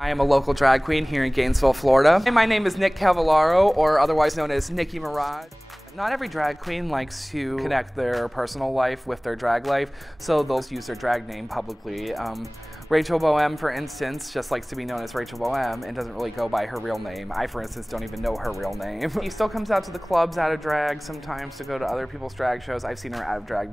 I am a local drag queen here in Gainesville, Florida. And my name is Nick Cavallaro, or otherwise known as Nikki Mirage. Not every drag queen likes to connect their personal life with their drag life, so they'll use their drag name publicly. Um, Rachel Boheme, for instance, just likes to be known as Rachel Boheme and doesn't really go by her real name. I, for instance, don't even know her real name. He still comes out to the clubs out of drag sometimes to go to other people's drag shows. I've seen her out of drag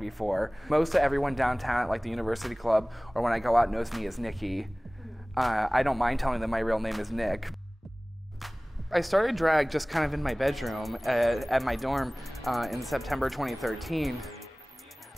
before. Most of everyone downtown at like the University Club or when I go out knows me as Nikki. Uh, I don't mind telling them my real name is Nick. I started drag just kind of in my bedroom at, at my dorm uh, in September 2013.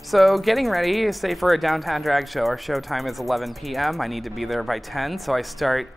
So getting ready, say for a downtown drag show, our show time is 11 p.m. I need to be there by 10, so I start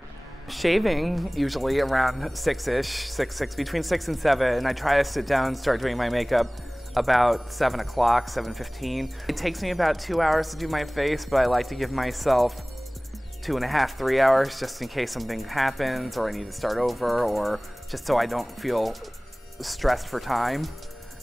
shaving usually around 6-ish, 6, 6, between 6 and 7, and I try to sit down and start doing my makeup about 7 o'clock, 7.15. It takes me about two hours to do my face, but I like to give myself two and a half, three hours just in case something happens or I need to start over or just so I don't feel stressed for time.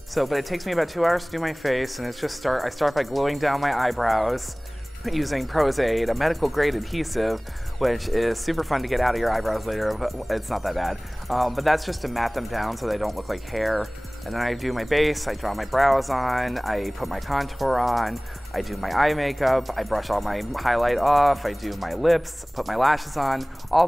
So, but it takes me about two hours to do my face and it's just start, I start by gluing down my eyebrows using Pros-Aide, a medical grade adhesive, which is super fun to get out of your eyebrows later, but it's not that bad. Um, but that's just to mat them down so they don't look like hair. And then I do my base, I draw my brows on, I put my contour on, I do my eye makeup, I brush all my highlight off, I do my lips, put my lashes on. All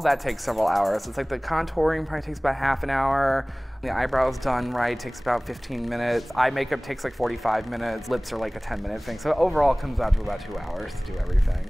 that takes several hours. It's like the contouring probably takes about half an hour. The eyebrows done right takes about 15 minutes. Eye makeup takes like 45 minutes. Lips are like a 10 minute thing. So overall comes out to about two hours to do everything.